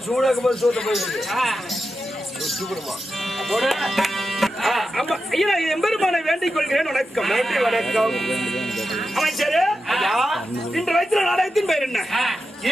சூடாக்கும் போது சூத்த போயிருக்கு எம்பெருமானை வேண்டிக் கொள்கிறேன் வணக்கம் நன்றி வணக்கம் அமைச்சரே இன்று வைத்திர நாடகத்தின் பெயர் என்ன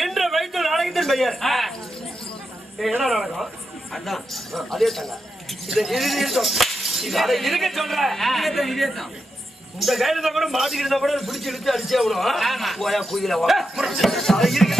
இன்று வைத்த நாடகத்தின் பெயர் என்ன நாடகம் அதான் அதே தாங்க இது இருக்க சொல்றேன் இந்த கையில கூட மாட்டிக்கிட்டு கூட பிடிச்சு இழுத்து அடிச்சே விடும் போயா குயில வா இருக்க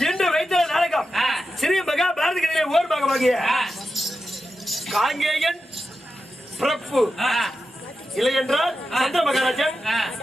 இன்று வைத்த நாடகம். ஸ்ரீ மகா பாரதி கதையை ஓர் பாகமாகிய காங்கேயன் பிரபு இல்லை என்றால் சந்திர மகாராஜன்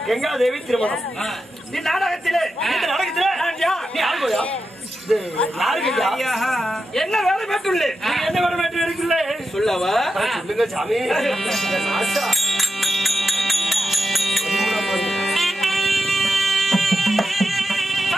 கங்காதேவி திருமணம். இந்நாடகத்திலே இந்த நாடகத்திலே நான் யார்? நீ ஆள் போயா இது யாருக்கு ஐயா? என்ன வேலை நீ என்ன வர வேண்டும் இருக்குல்ல சொல்லவா? சொல்லுங்க சாமி.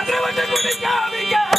atrévete con el llave ya.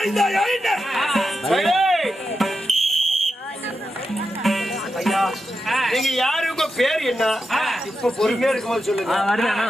என்ன. ஐயா நீங்க யாரு? உங்க பேர் என்ன? இப்ப பொறுமையா இருக்கும்போது சொல்லுங்க.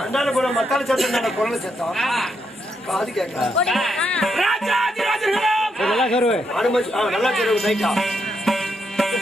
அந்தாண்ட போன மத்தால சத்தம் குரல் சத்தம்? காது கேட்க அனுமதி நல்லா சொல்லுங்க டைட்டா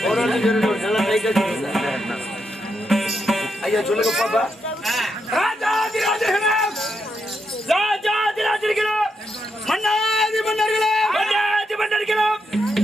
ஒரு நல்லா டைட்டா சொல்லுங்க. ஐயா சொல்லுங்க பாப்பா. மன்னாதி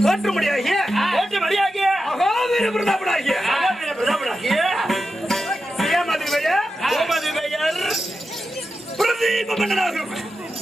மன்னர்களே ஏற்றுமடியாகிய ஏற்றுமதியாகிய. அகோவீர பிரதாபனாகிய மகாவீர பிரதாபனாகிய சுயமதி பெயர் கோமதி பெயர் பிரதீப மன்னனாகும்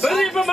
பிரதீப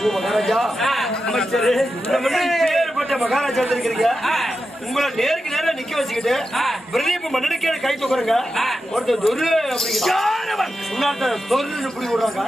ஓ மகாராஜா. அமைச்சரே மகாராஜா உங்களை நேருக்கு நேரா நிக்க வச்சுக்கிட்டு பிரதீப மன்னனுக்கே கை தூக்குறங்க. ஒருத்தர் தொரு இன்னொருத்தர் தொருன்னு இப்படி விடுறாங்க.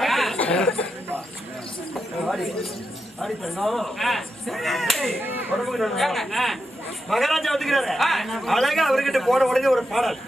மகாராஜா வந்துக்கிறாரு. அழகா அவர்கிட்ட போன உடனே ஒரு பாடல்.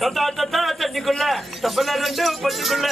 தத்தா தத்தா தண்ணிக்குள்ள தப்பல ரெண்டு பத்துக்குள்ள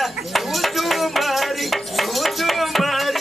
ஊச்சு மாறி ஊச்சு மாறி.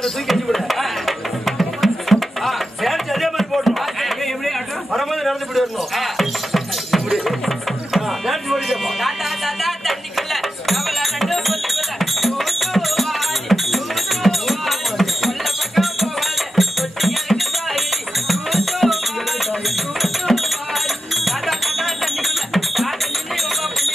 அதை தூக்கி எஞ்சி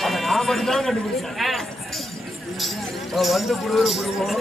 அத நான் மட்டும்தான் கண்டுபிடிச்சேன் அவன் வந்து குடுகிற குடும்பம்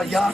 ஐயா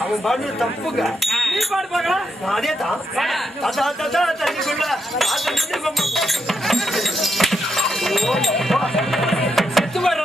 அவன் பண்ணு தப்புங்க. நீ பாடு நான் அதே தான் தண்ணிக்குள்ள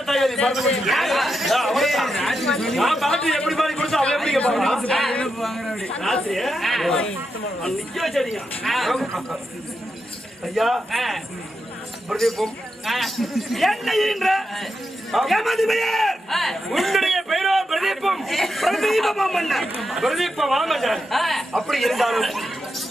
தாயாரி. நான் பாட்டு எப்படி பாடி கொடுத்தா அவன் எப்படி நிக்க வச்சடியா ஐயா பிரதீபம் என்ன எமது பெயர் உன்னுடைய பெயரோ பிரதீபம் பிரதீபமா மன்னர் பிரதீப வாமன் அப்படி இருந்தாலும்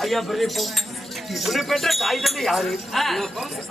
ஐயா பிரதீபம் உன்னை பெற்ற தாய் தந்தை யாரு?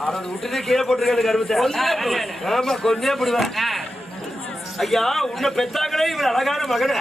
அதை விட்டுட்டு கீழே போட்டுருக்க கருவத்தை ஆமா கொஞ்சே போடுவேன் ஐயா உன்னை பெத்தாங்களே இவர் அழகான மகன.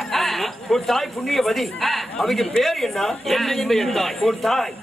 ஒரு தாய் புண்ணியவதி. அவங்க பேர் என்ன? என் தாய். ஒரு தாய்.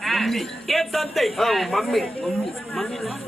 என் தந்தை. உன் மம்மி.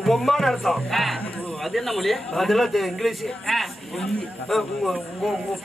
உம்மான அர்த்தம். அது என்ன மொழி அதெல்லாம் இங்கிலீஷ்.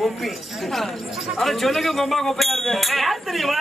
பொம்மி. ஆனா சொல்லுங்க உங்க அம்மா கொப்பையா இருக்கு தெரியுமா?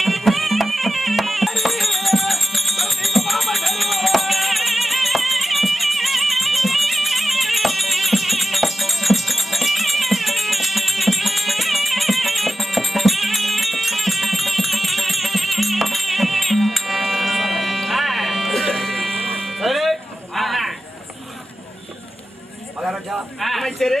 அமைச்சரு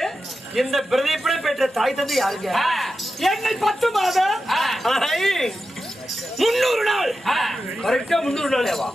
இந்த பிரதீபனை பெற்ற தாய் தந்தை யாருங்க? என்னை பத்து மாதம் முன்னூறு நாள். கரெக்டா முன்னூறு நாளேவா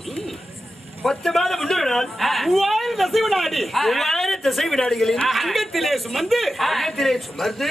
பத்து மாதம் முன்னூறு நாள். மூவாயிரம் தசை வினாடி மூவாயிரம் திசை வினாடிகளில் அங்கத்திலே சுமந்து அங்கத்திலே சுமர்ந்து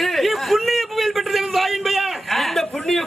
புண்ணிய புவியில் பெற்றது தாயின் பெயர். இந்த புண்ணிய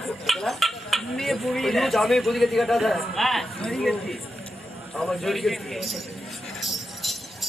புண்ணிய புவியில சாமி புதிகத்தி கட்டாத. ஆமா ஜோதிகத்தி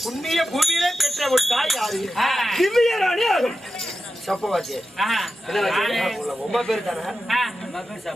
புண்ணிய பூமியிலே பெற்ற ஒரு தாய் யாரு? திவ்ய ராணி ஆகும். சப்பவாச்சி பேரு தானே?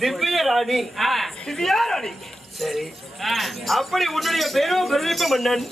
திவ்ய ராணி. திவ்யா ராணி. சரி. அப்படி உன்னுடைய பேரோ பிரதீப மன்னன்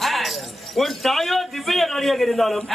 உன் தாயோ திவ்ய ராணியாக இருந்தாலும்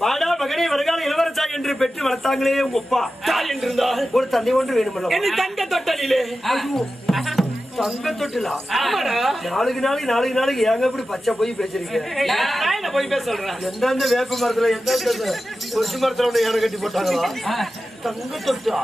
வாடா மகனே வருகால இளவரசா என்று பெற்று வளர்த்தாங்களே உங்க அப்பா. தாய் என்றிருந்தால் ஒரு தந்தை ஒன்று வேணுமல்ல என்னை தங்க தொட்டலிலே. தங்க தொட்டிலா நாளுக்கு நாளைக்கு நாளுக்கு நாளைக்கு ஏங்க இப்படி பச்சை போய் பேசுறீங்க? போய் பேச சொல்றேன். எந்தெந்த வேப்ப மரத்துல எந்தெந்த கொசு மரத்துல ஒண்ணு யானை கட்டி போட்டாங்களா? தங்க தொட்டா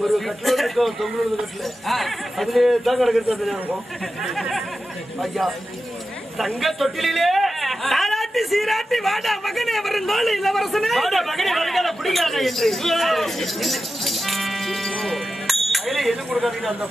ஒரு கட்டில இருக்கும் தொங்குறது கட்டில? அதுலயே தான் கிடக்கிறது அது இருக்கும்? ஐயா தங்க தொட்டிலே தாராட்டி சீராட்டி வாடா மகனே வருந்தாள் இளவரசனே. மகனை வருகால பிடிக்காத என்று. கையில எது கொடுக்காதீங்க அந்த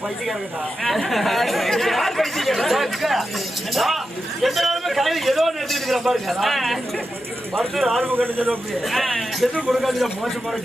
கையில ஏதோ இருக்கிற பாருங்க. மருத்துவர் ஆர்வம் கண்டுச்சோம் அப்படி எதுவும் கொடுக்காதீங்க மோசமான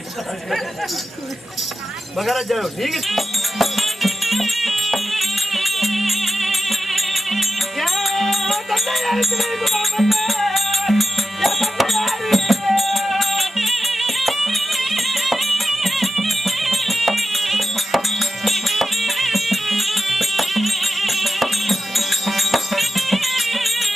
மகாராஜா நீங்க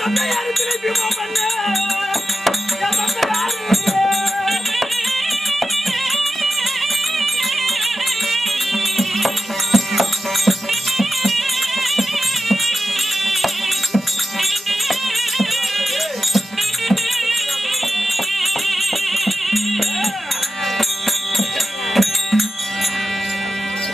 என் தந்தை யாரு திருப்பியுமா பண்ண?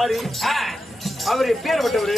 யாரு அவர் எப்பேற்பட்டவரு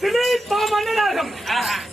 திலீப் மாமன்னனாகும்.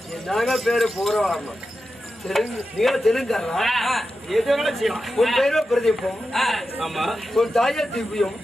என்னங்க பேரு தெலுங்கு நீங்க தெலுங்காரா ஆ. எது வேணாலும் செய்யலாம். உன் பேரோ பிரதீபம். ஆமா. உன் தாயா திவ்யம்.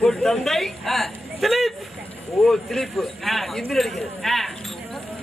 உன் தந்தை திலீப். ஓ திலீப். ஆ.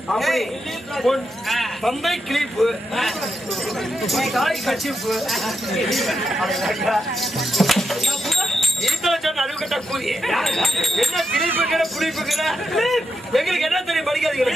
அப்படி. தந்தை கிளிப்பு தாய் கச்சிப்பு. இதுல சொன்ன அறிவு கட்ட கூலி என்ன கிளிப்புக்கிற புளிப்புக்கிற எங்களுக்கு என்ன தெரியும்? படிக்காதீங்க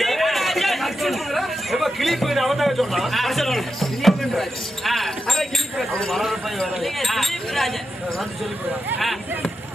கிளிப்பு அவன் தான் சொன்னான்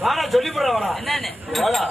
வாடா சொல்லி போடா வாடா? வாடா.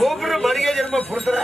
கோபுர மரியாதை ஜென்ம பொறுத்துற.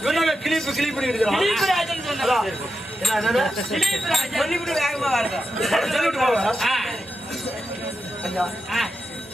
இவனாக கிளிப்பு கிளிப்பு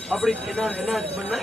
அப்படி என்ன என்ன பண்ண?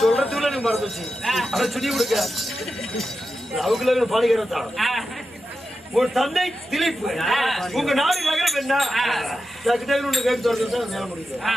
சொல்றதுக்குள்ள எனக்கு மறந்துச்சு அதை சுடி கொடுக்க. அவங்களுக்கு பாடுகிறதான். உன் தந்தை திலீப் உங்க நாடு நகரம் என்ன? டக்கு டக்குனு ஒண்ணு கேட்டு தான் ஆ.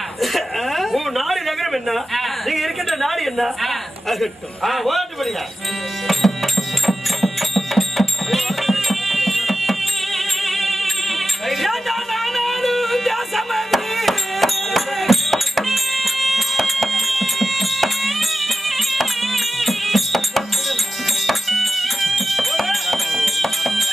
உன் நாடு நகரம் என்ன? நீங்க இருக்கின்ற நாடு என்ன? ஓட்டு படிங்க.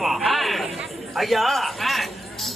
தேசமா ஆ. ஐயா.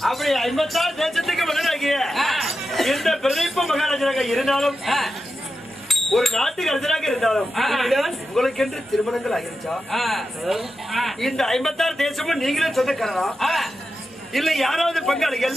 அப்படி ஐம்பத்தாறு தேசத்துக்கு மன்னனாகிய ஆ. இந்த பிரதீப மகாராஜனாக இருந்தாலும். ஒரு நாட்டுக்கு அரசராக இருந்தாலும். உங்களுக்கு என்று திருமணங்கள் ஆகிருச்சா. இந்த ஐம்பத்தாறு தேசமும் நீங்களே சொந்தக்காரரா. இல்ல யாராவது பங்காளிகள்.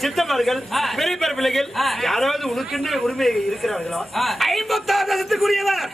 சித்தமார்கள். பெரிய பிள்ளைகள். யாராவது உனக்குன்னு உரிமை இருக்கிறார்களா. ஐம்பத்தாறு தேசத்துக்குரியவர்.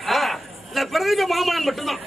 இந்த பிரதீப மாமன் மட்டும்தான்.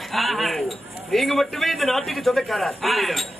நீங்க மட்டுமே இந்த நாட்டுக்கு சொந்தக்காரர்.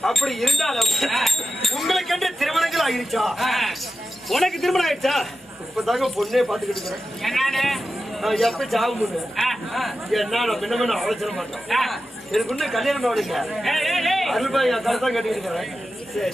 அப்படி இருந்தாலும் ஆ. உங்களுக்கென்று திருமணங்கள் ஆகிருச்சா ஆ. உனக்கு திருமணம் ஆயிடுச்சா இப்பதாங்க பொண்ணே பாத்துக்கிட்டு இருக்கிறேன்? நான் எப்ப ஆ. ஆ. என்ன நான் பின்ன அவசர மாட்டேன். எனக்கு இன்னும் கல்யாணம் ஏய். அருள்பாய் என் கருத்தான் கட்டிட்டு இருக்கிறேன் சரி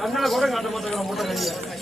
கண்ணால கூட காட்ட மாட்டேங்கிறேன் முட்டை கல்யாணம்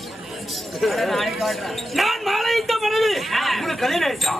நான் மாலையிட்ட மனைவி. உங்களுக்கு கல்யாணம் ஆயிடுச்சா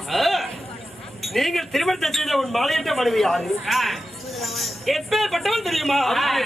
நீங்கள் திருமணத்தை செய்த உன் மாலையிட்ட மனைவி யாரு. எப்பேற்பட்டவன் தெரியுமா?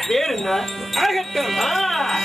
பேர் என்ன? ஆகட்டும்.